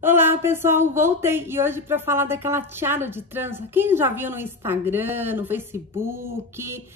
Olá pessoal, voltei e hoje para falar daquela tiara de trança. Quem já viu no Instagram, no Facebook?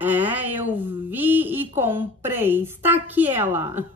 É, eu vi e comprei. Está aqui ela.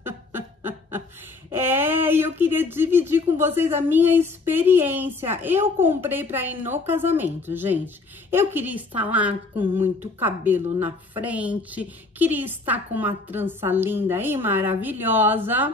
é, e eu queria dividir com vocês a minha experiência. Eu comprei para ir no casamento, gente. Eu queria estar lá com muito cabelo na frente, queria estar com uma trança linda e maravilhosa.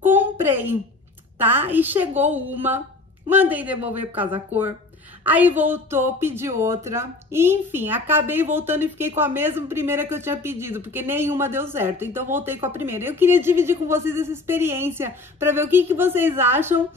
Comprei tá? E chegou uma, mandei devolver por causa da cor. Aí voltou, pedi outra. E, enfim, acabei voltando e fiquei com a mesma primeira que eu tinha pedido, porque nenhuma deu certo. Então voltei com a primeira. Eu queria dividir com vocês essa experiência para ver o que, que vocês acham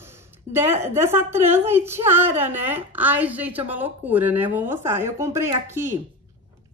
de, dessa trança e tiara, né? Ai, gente, é uma loucura, né? Vou mostrar. Eu comprei aqui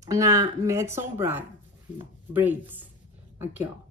na Madison Braids. Aqui, ó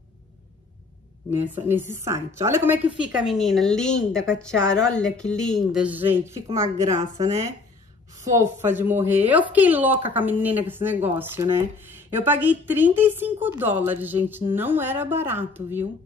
nessa, nesse site. Olha como é que fica a menina, linda com a tiara, olha que linda, gente, fica uma graça, né? Fofa de morrer. Eu fiquei louca com a menina com esse negócio, né? Eu paguei 35 dólares, gente, não era barato, viu?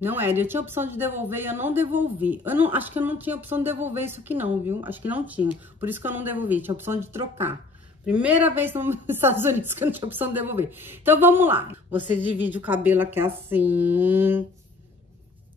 Não era, eu tinha opção de devolver e eu não devolvi. Eu não, acho que eu não tinha opção de devolver isso aqui não, viu? Acho que não tinha, por isso que eu não devolvi, tinha opção de trocar. Primeira vez nos Estados Unidos que eu não tinha opção de devolver. Então, vamos lá. Você divide o cabelo aqui assim,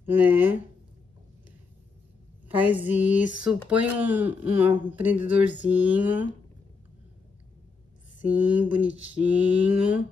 né? Faz isso. Põe um, um prendedorzinho. Assim, bonitinho.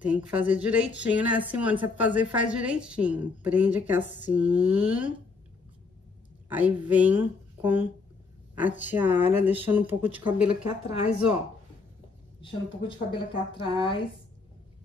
Tem que fazer direitinho, né, Simone? Você fazer, faz direitinho. Prende aqui assim. Aí vem com a tiara, deixando um pouco de cabelo aqui atrás, ó. Deixando um pouco de cabelo aqui atrás.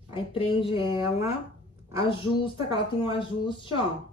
Aí prende ela, ajusta, que ela tem um ajuste, ó.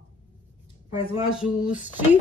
Faz um ajuste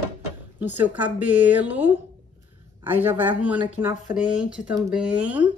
no seu cabelo. Aí já vai arrumando aqui na frente também.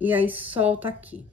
E aí solta aqui.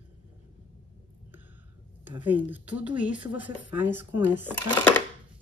Tá vendo? Tudo isso você faz com essa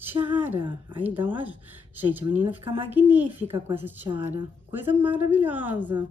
tiara. Aí dá uma... Gente, a menina fica magnífica com essa tiara. Coisa maravilhosa,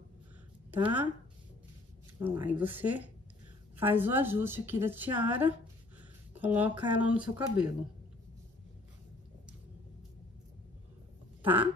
tá? Olha lá, e você faz o ajuste aqui da tiara, coloca ela no seu cabelo. Tá?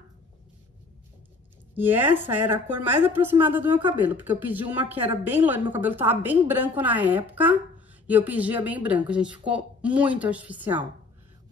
E essa era a cor mais aproximada do meu cabelo, porque eu pedi uma que era bem loiro, meu cabelo tava bem branco na época, e eu pedia bem branco, gente, ficou muito artificial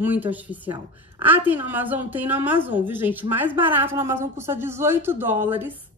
muito artificial. Ah, tem no Amazon? Tem no Amazon, viu, gente? Mais barato no Amazon custa 18 dólares,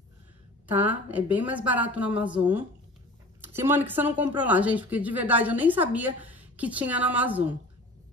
tá? É bem mais barato no Amazon. Simone, que você não comprou lá, gente? Porque de verdade eu nem sabia que tinha no Amazon.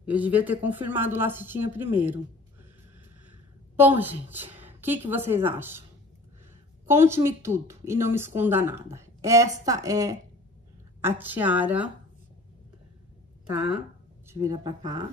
Eu devia ter confirmado lá se tinha primeiro. Bom, gente, o que, que vocês acham? Conte-me tudo e não me esconda nada. Esta é a tiara, tá? Deixa eu virar pra cá.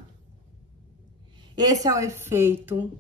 Esse é o efeito.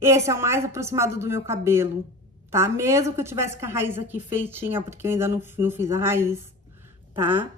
Esse é o mais aproximado do meu cabelo, tá? Mesmo que eu tivesse com a raiz aqui feitinha, porque eu ainda não, não fiz a raiz, tá?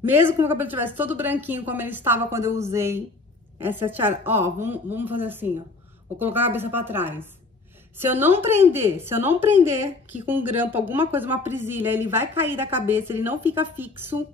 Mesmo que o meu cabelo tivesse todo branquinho, como ele estava quando eu usei essa tiara. Ó, vamos, vamos fazer assim, ó. Vou colocar a cabeça pra trás. Se eu não prender, se eu não prender aqui com grampo, alguma coisa, uma presilha, ele vai cair da cabeça, ele não fica fixo,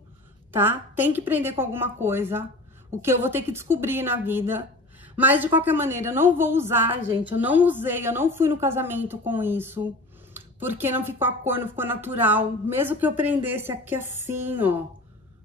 tá? Tem que prender com alguma coisa, o que eu vou ter que descobrir na vida, mas, de qualquer maneira, eu não vou usar, gente. Eu não usei, eu não fui no casamento com isso. Porque não ficou a cor, não ficou natural. Mesmo que eu prendesse aqui assim, ó.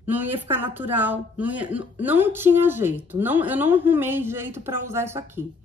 Não ia ficar natural. Não, ia, não, não tinha jeito. Não, eu não arrumei jeito pra usar isso aqui.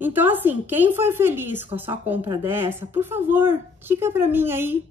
Então, assim, quem foi feliz com a sua compra dessa, por favor, diga pra mim aí.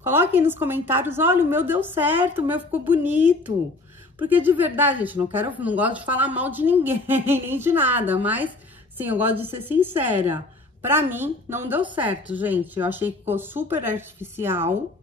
Coloque aí nos comentários, olha, o meu deu certo, o meu ficou bonito. Porque de verdade, gente, não quero, não gosto de falar mal de ninguém, nem de nada, mas sim, eu gosto de ser sincera. Pra mim, não deu certo, gente. Eu achei que ficou super artificial,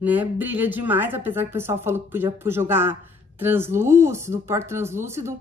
né? Brilha demais, apesar que o pessoal falou que podia jogar translúcido, porta translúcido.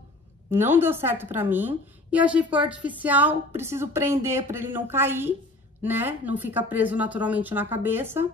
Não deu certo pra mim. E eu achei que ficou artificial, preciso prender pra ele não cair, né? Não fica preso naturalmente na cabeça.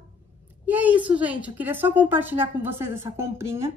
E é isso, gente. Eu queria só compartilhar com vocês essa comprinha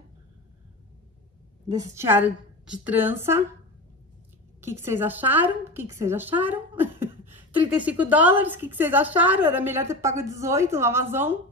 desse tiara de trança. O que, que vocês acharam? O que, que vocês acharam? 35 dólares, o que, que vocês acharam? Era melhor ter pago 18 no Amazon.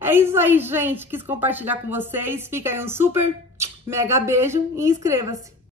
É isso aí, gente. Quis compartilhar com vocês. Fica aí um super mega beijo e inscreva-se.